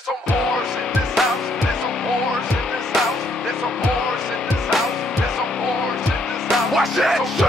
There's some whores in this house. There's some whores in this house. There's some whores in this house. There's some whores in this house. Watch that,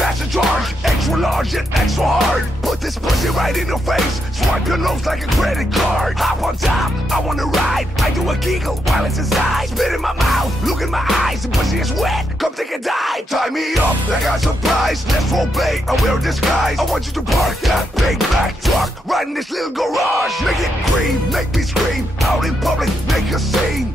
a charge. Extra large and extra hard. Put this pussy right in your face. Swipe your nose like a credit card. Hop on top, I wanna ride. I do a giggle while it's inside. Spit in my mouth, look in my eyes. The pussy is wet. Come take a dive. Tie me up, I got supplies. Let's role play. I wear disguise. I want you to park that big black truck right in this little garage. Make it cream, make me scream. Out in public, make a scene.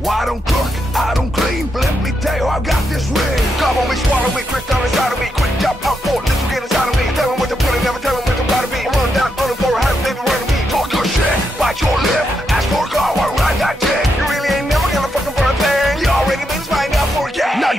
Why don't cook, I don't clean. But let me tell you, I got this ring. Come on, me, swallow me, down inside of me.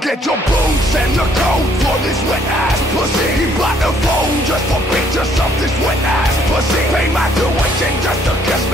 Get your boots and the coat for this wet ass pussy. He bought a phone just for pictures of this wet ass pussy. Pay my tuition just to kiss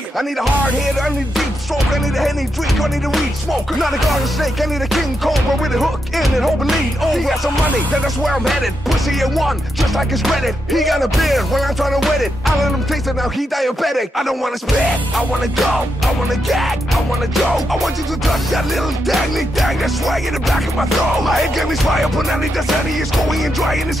I need a hard hit, I need a deep stroke, I need a henny drink, I need a weed smoke. Not a garden snake, I need a king cobra with a hook in it, hope and lead over. He got some money, that's where I'm headed. Pussy in one, just like his credit. He got a beard when I'm trying to wet it. I let him taste it, now he diabetic. I don't wanna spit, I wanna go, I wanna gag, I wanna go. I want you to touch that little dangly dang that's right in the back of my throat. My head gave me fire, but now the sunny is going and dry and it's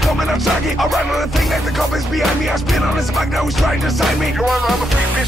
coming out saggy. I run on the thing like the covers behind me. I spin on his mic, now he's trying to sign me.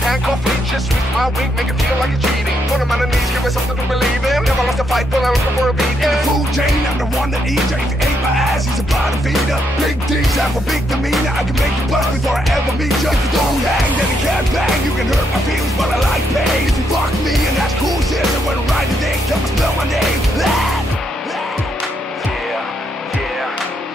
Handcuff me, just with my wink, make it feel like it's cheating. Put him on the knees, give me something to believe in. Never lost a fight, but I'm looking for a beat. In the food chain, I'm the one that eats. If you ate my ass, he's a bottom feeder. Big D's have a big demeanor. I can make you bust before I ever meet you. If you don't hang, then you can't bang. You can hurt my feelings, but I like pain. If you fuck me, and that's cool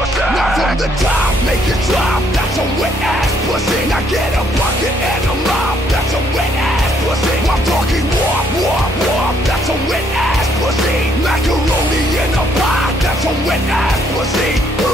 Now from the top, make it drop. That's a wet ass pussy. Now get a bucket and a mop. That's a wet ass pussy. I'm talking wop, wop, wop. That's a wet ass pussy. Macaroni in a pot. That's a wet ass pussy.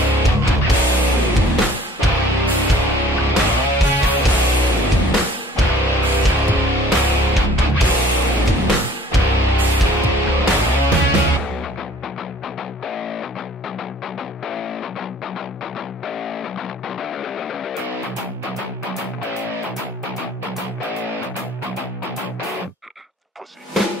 pussy.